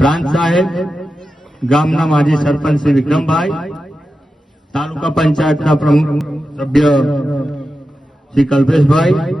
પ્રાંત સાહેબ, ગામના માજી સરપંચ શ્રી વિક્રમભાઈ, તાલુકા પંચાયતના પ્રમુખ સભ્ય શ્રી કલ્પેશભાઈ,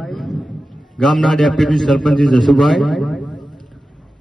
ગામના ડેપ્યુટી સરપંચ શ્રી જસુભાઈ,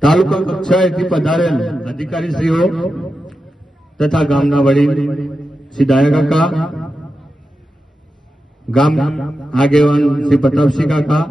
તાલુકા કક્ષાએથી પધારેલ અધિકારીશ્રીઓ તથા ગામના વડીલ શ્રી દાયકાકા ગામ આગેવાન શ્રી પ્રતાપસિંહ કાકા,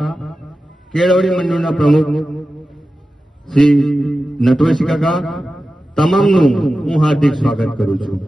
કેળવણી મંડળના પ્રમુખ શ્રી નટવરસિંહ કાકા તમામનું હું હાર્દિક સ્વાગત કરું છું.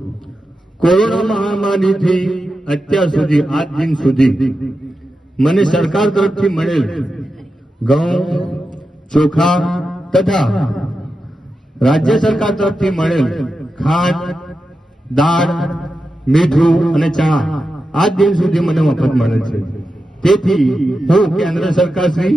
કોરોના મહામારીથી અત્યાર સુધી, આજ દિન સુધી મને સરકાર તરફથી મળેલ ઘઉં, ચોખા તથા રાજ્ય સરકાર તરફથી મળેલ ખાંડ, દાળ, મીઠું અને ચા આજ દિન સુધી મને મફત મળે છે. તેથી હું કેન્દ્ર સરકાર શ્રી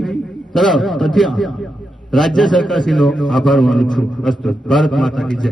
તરફ તથા રાજ્ય સરકાર શ્રીનો આભાર માનું છું. અસ્તુ ભારત માતા કી જય.